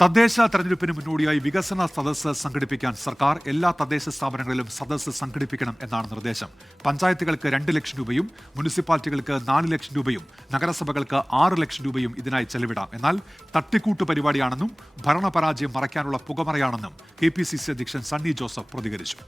തദ്ദേശ തെരഞ്ഞെടുപ്പിന് മുന്നോടിയായി വികസന സദസ്സ് സംഘടിപ്പിക്കാൻ സർക്കാർ എല്ലാ തദ്ദേശ സ്ഥാപനങ്ങളിലും സദസ്സ് സംഘടിപ്പിക്കണം എന്നാണ് നിർദ്ദേശം. പഞ്ചായത്തുകൾക്ക് രണ്ട് ലക്ഷം രൂപയും മുനിസിപ്പാലിറ്റികൾക്ക് നാല് ലക്ഷം രൂപയും നഗരസഭകൾക്ക് ആറ് ലക്ഷം രൂപയും ഇതിനായി ചെലവിടാം. എന്നാൽ തട്ടിക്കൂട്ട് പരിപാടിയാണെന്നും ഭരണപരാജയം മറയ്ക്കാനുള്ള പുകമറയാണെന്നും കെ പി സി സി അധ്യക്ഷൻ സണ്ണി ജോസഫ് പ്രതികരിച്ചു.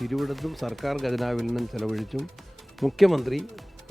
തിരുവിടത്തും സർക്കാർ ഖജനാവിൽ നിന്നും ചെലവഴിച്ചും മുഖ്യമന്ത്രി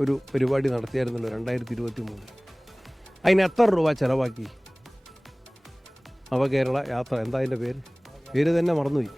ഒരു പരിപാടി നടത്തിയായിരുന്നല്ലോ രണ്ടായിരത്തി ഇരുപത്തി മൂന്നിൽ അതിന് എത്ര രൂപ ചിലവാക്കി? നവകേരള യാത്ര. എന്താ അതിന്റെ പേര്? പേര് തന്നെ മറന്നുപോയി.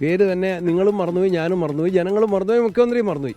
പേര് തന്നെ നിങ്ങളും മറന്നുപോയി ഞാനും മറന്നുപോയി ജനങ്ങളും മറന്നുപോയി മുഖ്യമന്ത്രിയും മറന്നുപോയി.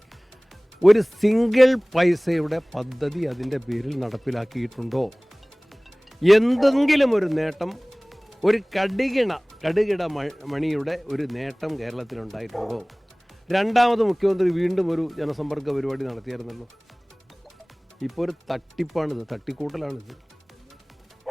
ഒരു സിംഗിൾ പൈസയുടെ പദ്ധതി അതിന്റെ പേരിൽ നടപ്പിലാക്കിയിട്ടുണ്ടോ? എന്തെങ്കിലും ഒരു നേട്ടം ഒരു കടുകിണ കടുകിട മണിയുടെ ഒരു നേട്ടം കേരളത്തിലുണ്ടായിട്ടുണ്ടോ? രണ്ടാമത് മുഖ്യമന്ത്രി വീണ്ടും ഒരു ജനസമ്പർക്ക പരിപാടി നടത്തിയായിരുന്നല്ലോ. ഇപ്പോൾ ഒരു തട്ടിപ്പാണിത് തട്ടിക്കൂട്ടലാണിത്.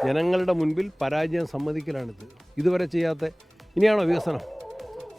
ജനങ്ങളുടെ മുൻപിൽ പരാജയം സമ്മതിക്കലാണിത്. ഇതുവരെ ചെയ്യാത്ത ഇനിയാണോ വികസനം?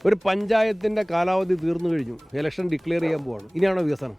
ഒരു പഞ്ചായത്തിന്റെ കാലാവധി തീർന്നു കഴിഞ്ഞു. ഇലക്ഷൻ ഡിക്ലെയർ ചെയ്യാൻ പോവാണ്. ഇനിയാണോ വികസനം?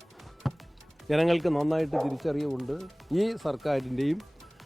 ജനങ്ങൾക്ക് നന്നായിട്ട് തിരിച്ചറിവുണ്ട്. ഈ സർക്കാരിന്റെയും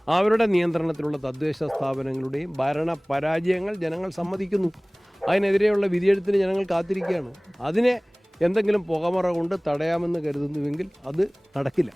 അവരുടെ നിയന്ത്രണത്തിലുള്ള തദ്ദേശ സ്ഥാപനങ്ങളുടെയും ഭരണ പരാജയങ്ങൾ ജനങ്ങൾ സമ്മതിക്കുന്നു. അതിനെതിരെയുള്ള വിധിയെഴുത്തിന് ജനങ്ങൾ കാത്തിരിക്കുകയാണ്. അതിനെ എന്തെങ്കിലും പുകമറ കൊണ്ട് തടയാമെന്ന് കരുതുന്നുവെങ്കിൽ അത് നടക്കില്ല.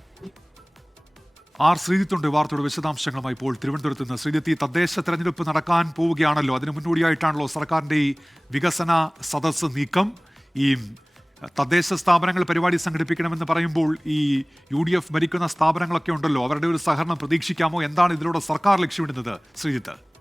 ആർ ശ്രീജിത്തുണ്ട് വാർത്തയുടെ വിശദാംശങ്ങളുമായി. ഇപ്പോൾ തിരുവനന്തപുരത്ത് നിന്ന് ശ്രീജിത്ത് തദ്ദേശ തെരഞ്ഞെടുപ്പ് നടക്കാൻ പോവുകയാണല്ലോ. അതിന് മുന്നോടിയായിട്ടാണല്ലോ സർക്കാരിന്റെ ഈ വികസന സദസ്സ് നീക്കം. ഈ തദ്ദേശ സ്ഥാപനങ്ങൾ പരിപാടി സംഘടിപ്പിക്കണമെന്ന് പറയുമ്പോൾ ഈ യു ഡി എഫ് ഭരിക്കുന്ന സ്ഥാപനങ്ങളൊക്കെ ഉണ്ടല്ലോ. അവരുടെ ഒരു സഹകരണം പ്രതീക്ഷിക്കാമോ? എന്താണ് ഇതിലൂടെ സർക്കാർ ലക്ഷ്യമിടുന്നത്? ശ്രീജിത്ത്.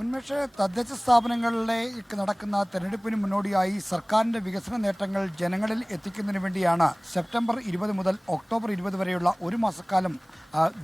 ഉന്മേഷ തദ്ദേശ സ്ഥാപനങ്ങളിലെ നടക്കുന്ന തെരഞ്ഞെടുപ്പിന് മുന്നോടിയായി സർക്കാരിന്റെ വികസന നേട്ടങ്ങൾ ജനങ്ങളിൽ എത്തിക്കുന്നതിന് വേണ്ടിയാണ് സെപ്റ്റംബർ ഇരുപത് മുതൽ ഒക്ടോബർ ഇരുപത് വരെയുള്ള ഒരു മാസക്കാലം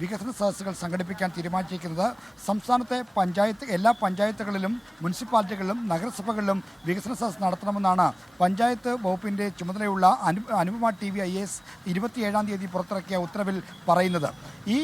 വികസന സദസ്സുകൾ സംഘടിപ്പിക്കാൻ തീരുമാനിച്ചിരിക്കുന്നത്. സംസ്ഥാനത്തെ പഞ്ചായത്ത് എല്ലാ പഞ്ചായത്തുകളിലും മുനിസിപ്പാലിറ്റികളിലും നഗരസഭകളിലും വികസന സദസ് നടത്തണമെന്നാണ് പഞ്ചായത്ത് വകുപ്പിന്റെ ചുമതലയുള്ള Anu Anupama T V I S ഇരുപത്തിയേഴാം തീയതി പുറത്തിറക്കിയ ഉത്തരവിൽ പറയുന്നത്. ഈ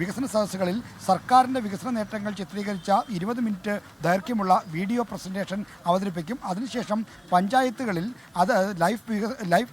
വികസന സദസ്സുകളിൽ സർക്കാരിന്റെ വികസന നേട്ടങ്ങൾ ചിത്രീകരിച്ച ഇരുപത് മിനിറ്റ് ദൈർഘ്യമുള്ള വീഡിയോ പ്രസന്റേഷൻ അവതരിപ്പിക്കും. അതിനുശേഷം പഞ്ചായത്തുകളിൽ അത് ലൈഫ് ലൈഫ്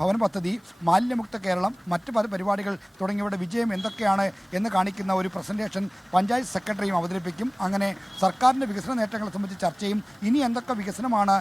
ഭവന പദ്ധതി മാലിന്യമുക്ത കേരളം മറ്റ് പല പരിപാടികൾ തുടങ്ങിയവയുടെ വിജയം എന്തൊക്കെയാണ് എന്ന് കാണിക്കുന്ന ഒരു പ്രസന്റേഷൻ പഞ്ചായത്ത് സെക്രട്ടറിയും അവതരിപ്പിക്കും. അങ്ങനെ സർക്കാരിന്റെ വികസന നേട്ടങ്ങളെ സംബന്ധിച്ച് ചർച്ചയും ഇനി എന്തൊക്കെ വികസനമാണ്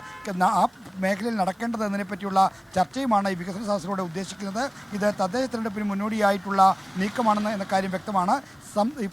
ആ മേഖലയിൽ നടക്കേണ്ടത് എന്നതിനെപ്പറ്റിയുള്ള ചർച്ചയുമാണ് ഈ വികസന സദസ്സിലൂടെ ഉദ്ദേശിക്കുന്നത്. ഇത് തദ്ദേശ തെരഞ്ഞെടുപ്പിന് മുന്നോടിയായിട്ടുള്ള നീക്കമാണെന്ന് എന്ന കാര്യം വ്യക്തമാണ്.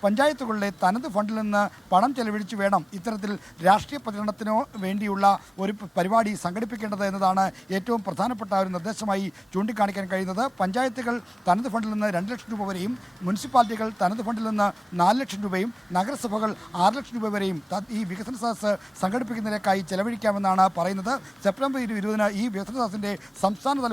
പഞ്ചായത്തുകളിലെ തനത് ഫണ്ടിൽ നിന്ന് പണം ചെലവഴിച്ച് വേണം ഇത്തരത്തിൽ രാഷ്ട്രീയ പ്രചരണത്തിനോ വേണ്ടിയുള്ള ഒരു പരിപാടി സംഘടിപ്പിക്കേണ്ടത് എന്നതാണ് ഏറ്റവും പ്രധാനപ്പെട്ട ഒരു നിർദ്ദേശമായി ചൂണ്ടിക്കാണിക്കാൻ കഴിയുന്നത്. പഞ്ചായത്തുകൾ തനത് ഫണ്ടിൽ നിന്ന് രണ്ട് ലക്ഷം രൂപ വരെയും മുനിസിപ്പാലിറ്റികൾ തനത് ഫണ്ടിൽ നിന്ന് നാല് ലക്ഷം രൂപയും നഗരസഭകൾ ആറ് ലക്ഷം രൂപ വരെയും ഈ വികസന സദസ്സ് സംഘടിപ്പിക്കുന്നതിലേക്കായി ചെലവഴിക്കാമെന്നാണ് പറയുന്നത്. സെപ്റ്റംബർ ഇരു- ഇരുപതിന് ഈ വികസന സദസ്സിന്റെ സംസ്ഥാനതല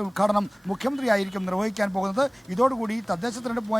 ഉദ്ഘാടനം മുഖ്യമന്ത്രിയായിരിക്കും നിർവഹിക്കാൻ പോകുന്നത്. ഇതോടുകൂടി തദ്ദേശ തെരഞ്ഞെടുപ്പ്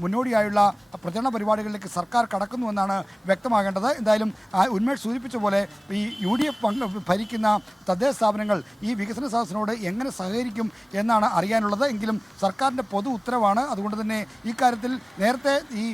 മുന്നോടിയായുള്ള പ്രചരണ പരിപാടികളിലേക്ക് സർക്കാർ കടക്കുന്നുവെന്നാണ് വ്യക്തമാകേണ്ടത്. എന്തായാലും ഉന്മേഷ് സൂചിപ്പിച്ച പോലെ ഈ യു ഡി എഫ് ഭരിക്കുന്ന തദ്ദേശ സ്ഥാപനങ്ങൾ ഈ വികസന സദസ്സിനോട് എങ്ങനെ സഹകരിക്കും എന്നാണ് അറിയാനുള്ളത്. എങ്കിലും സർക്കാരിന്റെ പൊതു ഉത്തരവാണ്. അതുകൊണ്ട് തന്നെ ഈ കാര്യത്തിൽ നേരത്തെ ഈ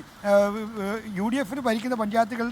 യു ഡി എഫിന് ഭരിക്കുന്ന പഞ്ചായത്തുകൾ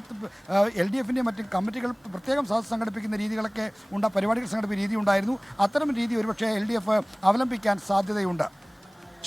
എൽ ഡി എഫിന്റെ മറ്റ് കമ്മിറ്റികൾ പ്രത്യേകം സദസ്സ് സംഘടിപ്പിക്കുന്ന രീതികളൊക്കെ ഉണ്ട. പരിപാടികൾ സംഘടിപ്പിക്കുന്ന രീതി ഉണ്ടായിരുന്നു. അത്തരം രീതി ഒരുപക്ഷെ എൽ ഡി എഫ് അവലംബിക്കാൻ സാധ്യതയുണ്ട്.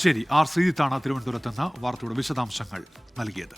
ശരി ആർ ശ്രീജിത്താണ് തിരുവനന്തപുരത്ത് നിന്ന് വാർത്തയുടെ വിശദാംശങ്ങൾ നൽകിയത്.